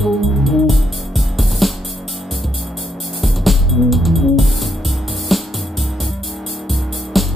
Thank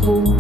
you.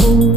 Ooh.